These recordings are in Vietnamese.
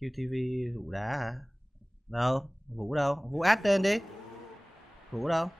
QTV Vũ đá hả? Đâu? Vũ đâu? Vũ át tên đi. Vũ đâu?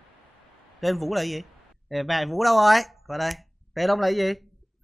Tên Vũ là gì? Ê, mẹ Vũ đâu rồi? Qua đây. Tên ông là gì?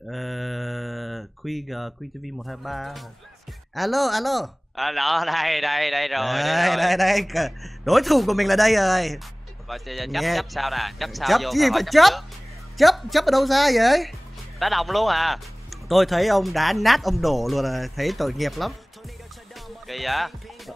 Ờ, QG, QTV 123. Alo, alo. À, đó, đây, đây, đây rồi. đây, rồi. đây, đây. Cờ- Đối thủ của mình là đây rồi. Và chấp, chấp, Nghe- chấp sao nè? Chấp sao Chấp vô, gì phải phải chấp chấp? Chấp, chấp ở đâu ra vậy? Đá đồng luôn à? Tôi thấy ông đá nát ông đổ luôn rồi, thấy tội nghiệp lắm. Kỳ vậy?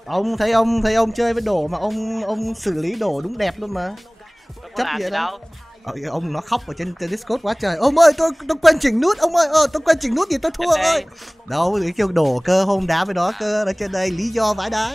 Ông thấy ông thấy ông chơi với đổ mà ông ông xử lý đổ đúng đẹp luôn mà. Có Chấp gì đâu. Ờ, ông nó khóc ở trên, trên Discord quá trời. Ông ơi, tôi tôi quên chỉnh nút, ông ơi, ờ tôi quên chỉnh nút gì tôi thua ơi. Đâu, cái kêu đổ cơ hôm đá với đó cơ ở trên đây lý do vãi đá.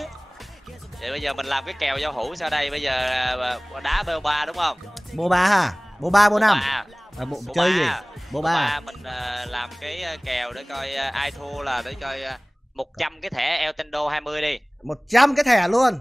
Vậy bây giờ mình làm cái kèo giao hữu sau đây? Bây giờ à, đá BO3 đúng không? Bộ ba hả? Bộ ba bộ năm. Ba. À, bộ Bộ chơi ba. gì? Bộ ba. mình à, làm cái à, kèo để coi à, ai thua là để coi à, 100 cái thẻ Eltendo 20 đi. 100 cái thẻ luôn.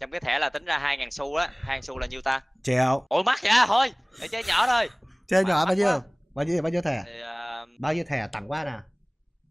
Trong cái thẻ là tính ra 2.000 xu á, 2.000 xu là nhiêu ta? Trèo. Ôi mắc vậy thôi, để chơi nhỏ thôi. Chơi nhỏ bao nhiêu? quá. Bao nhiêu bao nhiêu thẻ? Thì, à, Bao nhiêu thẻ tặng qua nè?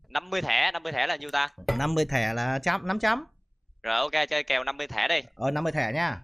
50 thẻ, 50 thẻ là nhiêu ta? 50 thẻ là trăm 500. Rồi ok chơi kèo 50 thẻ đi. Ờ 50 thẻ nha.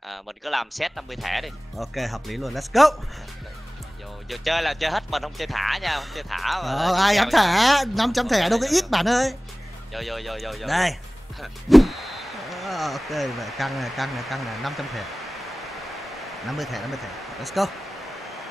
À, mình cứ làm set 50 thẻ đi. Ok, hợp lý luôn. Let's go. Vô, vô chơi là chơi hết mình không chơi thả nha, không chơi thả mà. Ờ, ai dám thả 500 thẻ đâu có ít bạn ơi. Vô vô vô vô vô. Đây. Ờ, ok, vậy căng này, căng này, căng này, 500 thẻ. 50 thẻ, 50 thẻ. Let's go.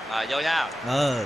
Rồi vô nha. Ờ.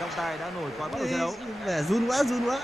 Trọng tài đã nổi còi bắt đầu đấu. Vẻ run quá, run quá.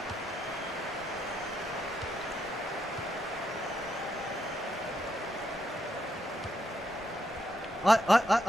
Ôi, ôi, ôi.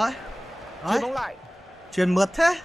Ôi, Chuyền bóng lại. truyền mượt thế.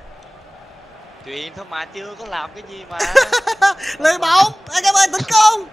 Chuyện thôi mà chưa có làm cái gì mà. Lấy bóng, anh em ơi tấn công.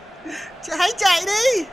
Chị hãy chạy đi.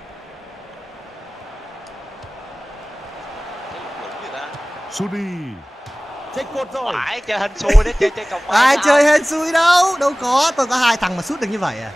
Sút đi. Check cột rồi. Phải chơi hình xui đấy, chơi chơi còng quay Ai chơi hên xui đâu, đâu có. Tôi có hai thằng mà sút được như vậy à.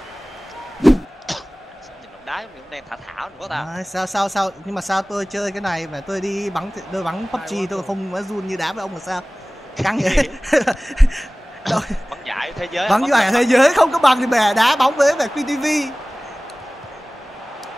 Đá cũng đang thả thảo nữa ta. À, sao sao sao nhưng mà sao tôi chơi cái này mà tôi đi bắn tôi bắn PUBG tôi không có run như đá với ông là sao căng vậy Đâu, Bắn giải thế giới. bắn ở thế giới không có bằng thì bè đá bóng với về QTV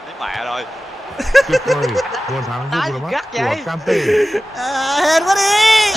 Lấy mẹ rồi. Tuyệt vời. Nguồn thắng vô cùng mắt gắt của vậy? Kante. à, hên quá đi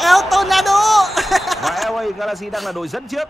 El Tornado Và LA Galaxy đang là đội dẫn trước.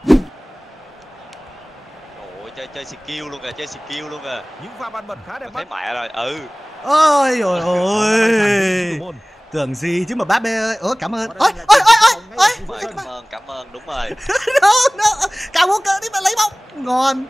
Ôi chơi chơi skill luôn kìa, chơi skill luôn kìa. Những pha bàn bật khá đẹp Thấy mắt. mẹ rồi. Ừ. ôi rồi Thủ ôi tưởng gì chứ mà bác bê ơi? Ôi cảm ơn. Ôi ôi ôi ôi ôi Cảm ơn, cảm ơn, đúng rồi. no no. Cả Walker đi mà lấy bóng. Ngon.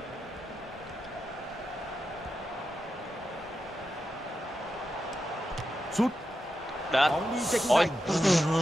Sút. Đến. Bóng đi chạy Ôi.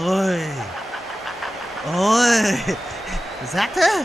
ôi. Ôi. Rác thế.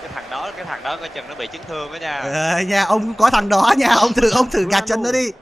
Cái thằng đó, cái thằng đó coi chừng nó bị chấn thương đó nha. Ờ, nha ông có thằng đó nha. Ông thử ông thử gạt chân nó đi.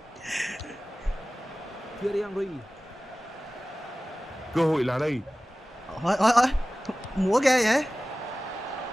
Cơ hội là đây. ôi ôi ôi múa ghê vậy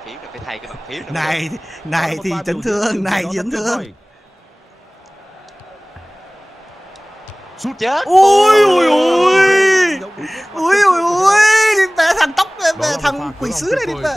Phím là phải thay cái bàn phím này này thì chấn thương này chấn thương. Sút. chết. ui ui ui ui ui ui đi về thằng tóc về, thằng quỷ sứ này đi về.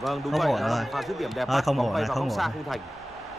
Vâng đúng Không vậy. rồi. Pha dứt điểm đẹp không ổn vào không ổn khung thành.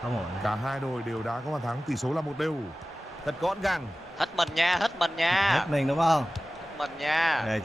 không ổn Cả hai đội đều đã có bàn thắng, tỷ số là một đều. Thật gọn gàng. Hết mình nha, hết mình nha. hết mình đúng không mình nha. Đây,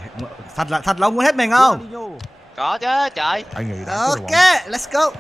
thật là thật là ông muốn hết mình không. Có chứ, trời. Anh ấy đã ok let's go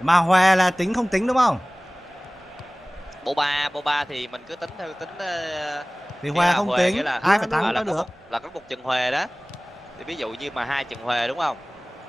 mà hòa là tính không tính đúng không Bộ ba, bộ ba thì mình cứ tính theo tính ờ, thì hòa không tính là- ai phải thắng là được một, là có một trận huề đó. Thì ví dụ như mà hai trận huề đúng không?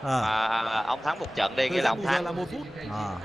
ờ Mà ông thắng một trận đi nghĩa là ông thắng. là một phút. ờ.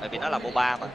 Tại vì nó là bộ ba mà.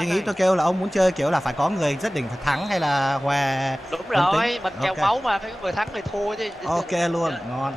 Ý này. tôi kêu là ông muốn chơi kiểu là phải có người nhất định phải thắng hay là hòa Đúng rồi, tính. mình kèo Ok. máu mà phải có người thắng người thua chứ. ok luôn ngon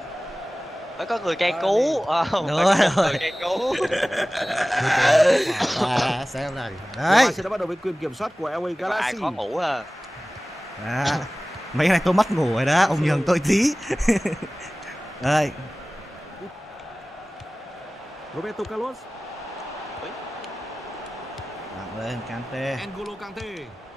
Phải có người cây cứu. Ờ, có rồi. người cây cứu. à, xem này Đấy. sẽ đã bắt đầu với quyền kiểm soát của LA Có ai Galaxy. khó ngủ à? à, mấy cái này tôi mất ngủ rồi đó ông nhường tôi tí đây Roberto Carlos. Đặt lên Kante N'Golo Kante.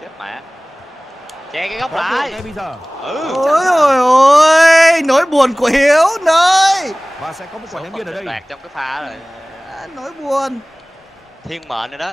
Chết mẹ. Che cái góc Có lại. ngay bây giờ. Ừ. ôi ôi buồn của hiếu nơi và sẽ có một quả ném biên ở đây đoạt trong cái pha rồi à, nỗi buồn thiên mệnh rồi đó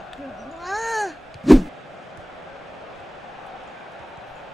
à.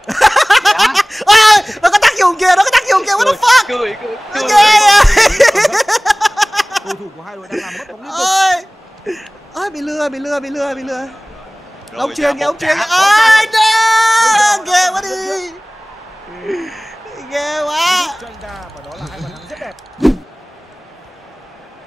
ôi ôi nó có tác dụng kìa nó có tác dụng kìa what the fuck cười cười nó ghê à cầu thủ của hai đội đang làm mất bóng liên tục ôi bị lừa bị lừa bị lừa bị lừa. Rồi ông truyền kìa ông truyền kìa. no ghê quá đi. ghê quá. Cho anh ta và đó là hai bàn thắng rất đẹp.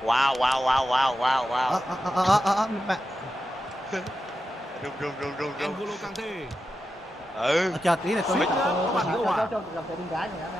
Wow wow wow wow wow wow. Ờ ờ ờ rung rung rung rung rung. N'Golo Kante ừ. Chờ tí này tôi Suýt tôi- tôi- tôi- bên gái này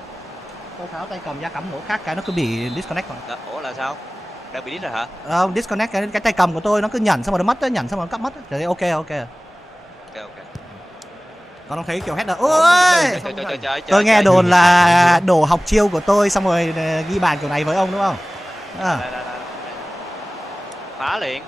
tôi tháo tay cầm ra cắm nổ khác cái nó cứ bị disconnect Đó, ủa là sao đang bị đít rồi hả? Ờ, disconnect cái cái tay cầm của tôi nó cứ nhẩn xong rồi nó mất nhẩn xong rồi nó cắt mất trời ơi, ok ok. Ok ok. Còn ông thấy kiểu header Bóng ôi! Trời trời trời tôi nghe đồn là đổ học chiêu của tôi xong rồi ờ, ghi bàn kiểu này với ông đúng không? À, Đây, đây, đây. phá liền.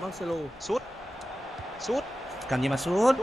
Marcelo sút. Sút. Cần gì mà sút?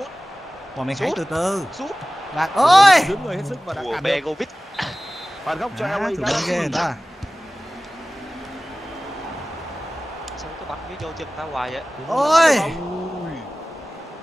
Bọn mình hãy Sút. từ từ. Sút. Bạn ôi! Dướn người hết sức và đã của cản được. Begovic phạt góc cho LA thủ môn ghê ta sao cái bắn với vô chân ta hoài vậy. Ôi!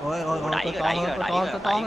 ôi ôi ôi đẩy đẩy đẩy đẩy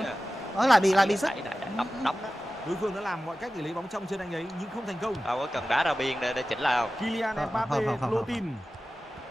Ôi, lại bị lại bị sức đấm đấm đó đối phương đã làm mọi cách để lấy bóng trong chân anh ấy nhưng không thành công. Đâu có cần đá ra biên để, để chỉnh lại không? Kylian Mbappe Lotin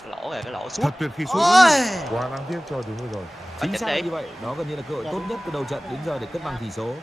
lỗ rồi cái lỗ sút Thật tuyệt khi ôi! Quá đáng tiếc cho chúng tôi rồi. chính xác như vậy. Đó gần như là cơ hội tốt nhất từ đầu trận đến giờ để cân bằng tỷ số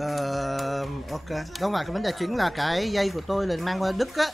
Ờ, ok. Không phải cái vấn đề chính là cái dây của tôi là mang qua đức á.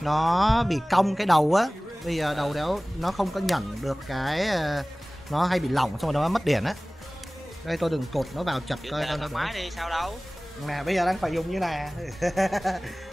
Nó bị cong cái đầu á. Bây giờ đầu đéo nó không có nhận được cái ờ, nó hay bị lỏng xong rồi nó mất điện á. Đây tôi đừng cột nó vào chặt coi coi nó đi sao đâu. Nè bây giờ đang phải dùng như này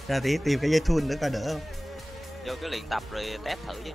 giờ tí tìm cái dây thun nữa coi đỡ không? Vô cái luyện tập rồi test thử chứ.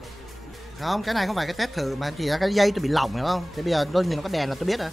Không cái này không phải cái test thử mà chỉ là cái dây tôi bị lỏng hiểu không? Thì bây giờ tôi nhìn nó có đèn là tôi biết rồi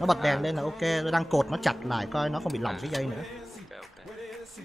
nó bật đèn lên là ok tôi đang cột nó chặt lại coi nó không bị lỏng cái dây nữa.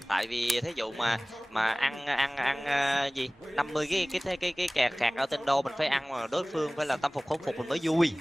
Tại vì thí dụ mà mà ăn ăn ăn ờ, gì 50 cái cái cái cái cái kẹt kẹt ở tên đô mình phải ăn mà đối phương phải là tâm phục khẩu phục mình mới vui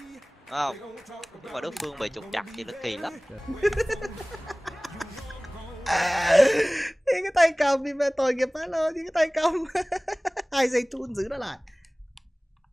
đúng không? Nhưng mà đối phương bị trục chặt thì nó kỳ lắm. Thì cái tay cầm thì mẹ tội nghiệp má lơ thì cái tay cầm. Hai dây thun giữ nó lại.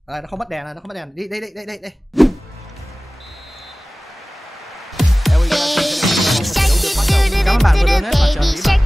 À, nó không bắt đèn rồi nó không bắt đèn. Đi đây đây đây đây đây Bạn vừa donate shark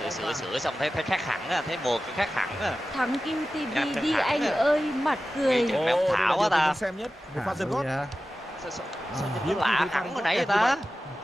sửa sửa sửa xong thấy thấy khác hẳn á thấy mùa cái khác hẳn á. Thắng QTV đi thẳng anh ơi, mặt cười. Là thảo quá ta. xem nhất một pha à, giật gót. rồi. sao, À. nhìn nó lạ hẳn hồi nãy ta.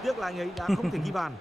Tiếc là ấy đã không thể ghi bàn.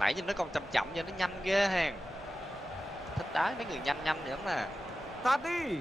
Nãy nhìn nó còn chậm chậm cho nó nhanh ghê hàng thích đá mấy người nhanh nhanh vậy lắm nè tạt đi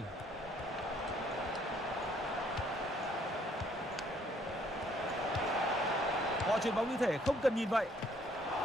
họ chuyền bóng như thể không cần nhìn vậy.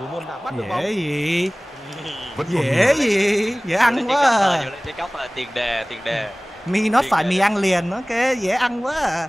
Thủ môn đã bắt được bóng. dễ gì? Vẫn dễ gì? dễ ăn quá à. trái cốc là tiền đề tiền đề. Mì nó phải mì ăn liền nó cái dễ ăn quá à.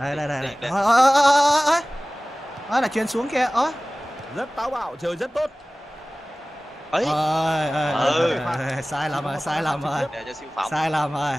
đây đây đây đây. ôi ôi ôi ôi ôi ôi là chuyền xuống kia ôi rất táo bạo trời rất tốt. Ấy. Ôi ôi, Ừ. ôi, ôi, sai lầm rồi sai lầm rồi. Để cho siêu phẩm. Sai lầm rồi.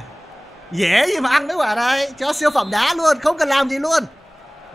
Dễ gì mà ăn mấy quả đây cho siêu phẩm đá luôn không cần làm gì luôn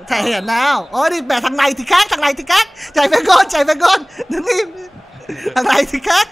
thể hiện nào. Ôi đi bẻ thằng này thì khác thằng này thì khác. Chạy về gôn chạy về gôn đứng im. Thằng này thì khác.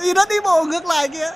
Thì nó đi bộ ngược lại kìa.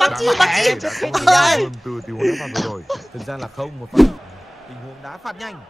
Bắt chi bắt chi từ tình huống đá phạt vừa rồi. thực ra là không một pha tình huống đá phạt nhanh.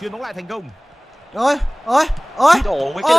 Chuyền bóng lại thành công ôi ôi ôi. Ôi ôi.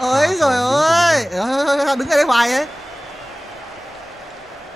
Ôi rồi thôi, đứng ở đây hoài ấy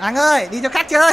anh ơi đi cho khác chơi.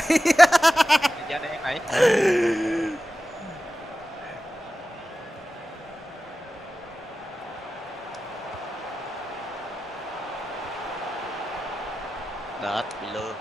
Đợt bị lừa.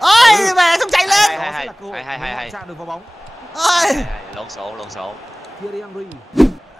Ôi mẹ không chạy lên. Hay, hay, để hay, họ hay. chạm được vào bóng. Ôi. Lộn xộn lộn xộn Thierry Henry.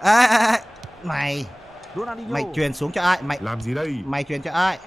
À, à, à, mày. Ronaldinho. Mày truyền xuống cho ai? Mày Làm gì đây? mày truyền cho ai?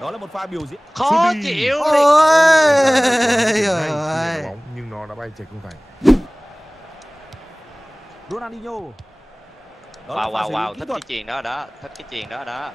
Đó là một pha biểu diễn. Khó chịu ôi ơi nhận bóng nhưng nó đã bay chạy không thành. Ronaldinho. Đó là wow wow wow. thích cái chuyền đó đó. Thích cái chuyền đó đó.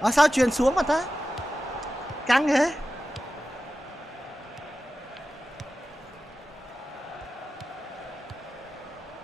Ờ sao truyền xuống mà ta? Căng thế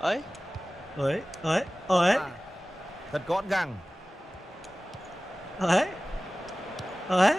ấy ấy ấy ấy thật gọn gàng. Ấy ấy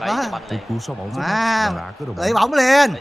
lấy À. này cú so bóng À, lấy bóng. bóng lên.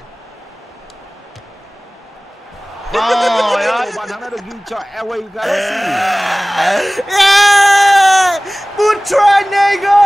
Trời ơi. bàn thắng đã được ghi cho LA Galaxy. Yeah Butranego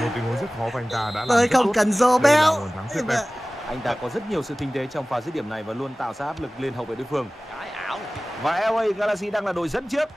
Một tình huống rất khó và anh ta đã làm tôi không cần dô béo anh ta có rất nhiều sự tinh tế trong pha dứt điểm này và luôn tạo ra áp lực lên hậu vệ đối phương. Và LA Galaxy đang là đội dẫn trước.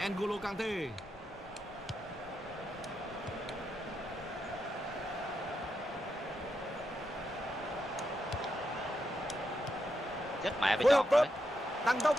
N'Golo Kante. Chết mẹ bị hợp tốt. rồi. Tăng tốc.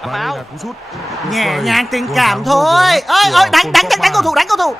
Ấm Và đây áo là cú sút. nhẹ nhàng tình cảm thắng thôi. ơi ơi đánh đánh đánh đánh cầu thủ đánh cầu thủ.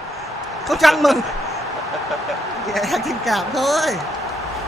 Không chăng mừng. Nhẹ nhàng tình cảm thôi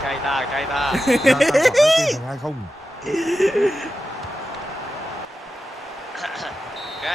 cay ta cay ta. 2-0. ok.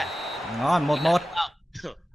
Ngon một một.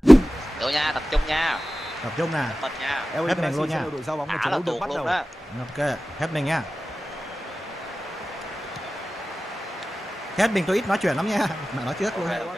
Tụi nha tập trung nha. Tập trung nè. Mình nha. Phép mình luôn nha. đội giao bóng thả trận đấu bắt đầu. đó. Ok hết mình nhá hết mình tôi ít nói chuyện lắm nha. Mà nói trước luôn. Ok ok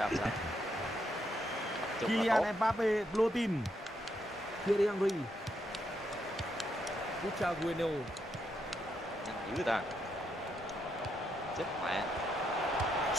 ok. Kylian Mbappe Plotin Thierry Henry Buchagueno nhanh dữ ta chết mẹ.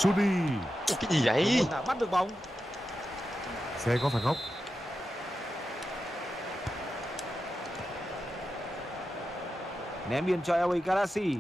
Ủa, cái gì vậy bắt được bóng Xe có phạt góc. ném biên cho LA Galaxy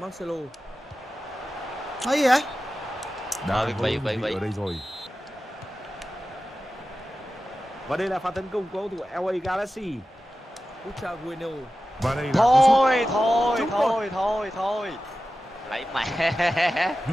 Marcelo nói gì vậy Đã bị- bị- vị bị. ở đây rồi. Và đây là pha tấn công của cầu thủ LA Galaxy. Buchagueno Và đây là thôi thôi Trúng thôi thôi thôi. Lấy mẹ.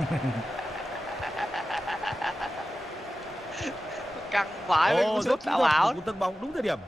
Căng vãi với cú Ồ, sút rất kỹ ảo. một cú tấn bóng đúng thời điểm.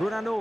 Ronaldo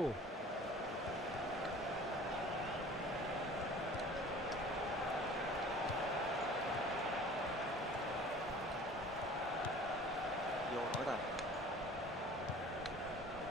vô nữa ta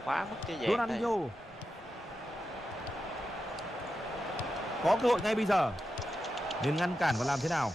khóa mất cái dạng này Ronaldinho có cơ hội ngay bây giờ nên ngăn cản và làm thế nào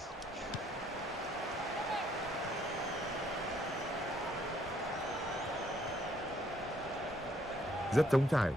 Rất trống trải.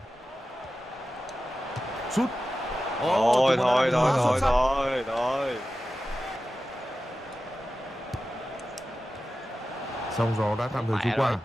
Sút. thôi thôi thôi thôi thôi thôi Sóng gió đã tạm thời trôi qua.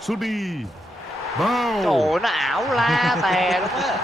Sút đi. Trời ơi, nó ảo la tè luôn á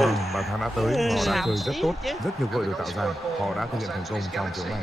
Vâng, bàn thắng đã tới. Họ đã chơi rất tốt. Rất nhiều gợi được tạo ra. Họ đã thực hiện thành công trong trận này.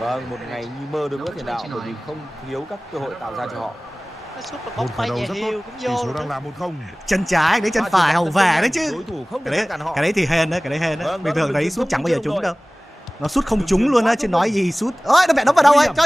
vâng một ngày như mơ được ước tiền đạo bởi vì không thiếu các cơ hội tạo ra cho họ một bóng Một khởi bay đầu rất tốt. cũng Tỷ số đang là 1-0. chân trái đấy chân phải hậu tấn đấy chứ đối không cái đấy cái đấy thì hên đấy cái đấy hên đấy Vâng, bình thường đấy lực sút chẳng bao giờ trúng đâu nó sút không trúng luôn á chứ nói gì sút ơi nó mẹ nó vào đâu ấy cho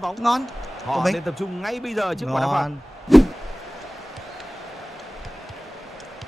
bóng ngon họ mình. nên tập trung ngay bây giờ trước quả đá phạt.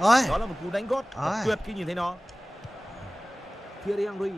Ôi. Đó là một cú đánh gót tuyệt khi nhìn thấy nó. Thierry Henry.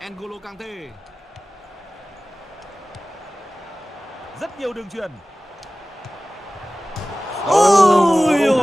N'Golo Kante. Rất nhiều đường truyền ôi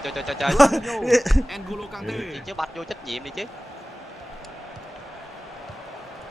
trời trời trời trời trời. N'Golo Kante chứ chứ bạch vô trách nhiệm đi chứ.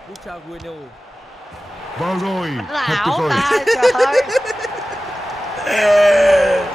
Buchagueno Vào rồi. Thật tuyệt vời. ta trời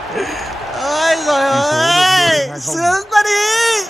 ôi rồi ơi. lên 2-0. sướng quá đi.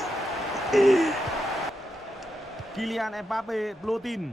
Kylian Mbappe Plotin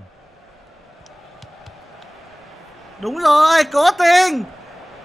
đúng rồi cố tình.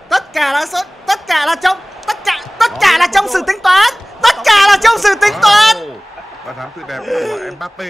Tất cả là số tất cả là trong tất cả là trong sự tính toán. Tất cả là trong sự tính toán. Bàn thắng tuyệt đẹp của Mbappe.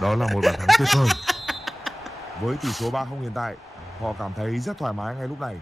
Đó là một bàn thắng tuyệt vời. Với tỷ số 3-0 hiện tại, họ cảm thấy rất thoải mái ngay lúc này.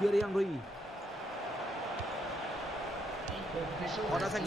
Thierry Henry.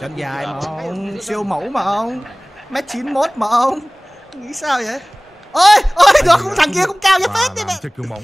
Chân được dài mà ông siêu mẫu mà ông mét 91 mà ông. Nghĩ sao vậy? Ôi ôi cũng đã thằng kia cũng cao như phết đi làm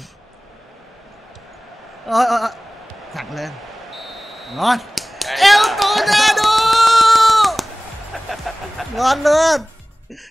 mẹ ôi ôi. Thẳng lên. Ngon. El Tornado ngon luôn.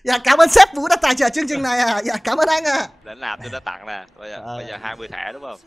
Dạ cảm ơn sếp vũ đã tài trợ chương trình này à dạ cảm ơn anh à để nạp tôi đã tặng nè. Bây giờ Ờ. bây giờ 20 thẻ đúng không?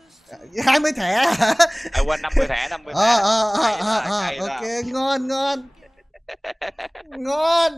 20 thẻ. À à, quên 50 thẻ 50 thẻ. Ờ ờ ờ Hay ờ ta, ờ. hay ta. ok ngon ngon. Ngon.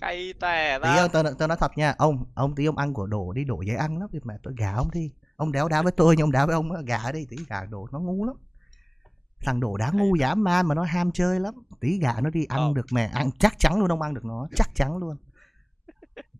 Cây tè tí ta. ông tôi, tôi nói thật nha. Ông ông tí ông ăn của đồ đi đổ dễ ăn lắm. Mà tôi gà ông đi ông đéo đá với tôi nhưng ông đá với ông gà đi tí gà đồ nó ngu lắm. Thằng đồ đá ngu dã man mà nó ham chơi lắm. Tí gà nó đi ăn Ờ. được mẹ ăn chắc chắn luôn ông ăn được nó chắc chắn luôn.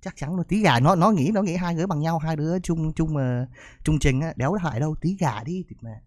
Chắc chắn luôn. Tí gà nó nó nghĩ nó nghĩ hai đứa bằng nhau hai đứa chung chung uh, chung trình á đéo hại đâu tí gà đi thịt mẹ.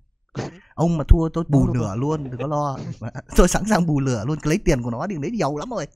Ông mà thua tôi bù lửa luôn đừng có lo. Tôi sẵn sàng bù lửa luôn lấy tiền của nó đi lấy giàu lắm rồi.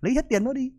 Lấy hết tiền nó đi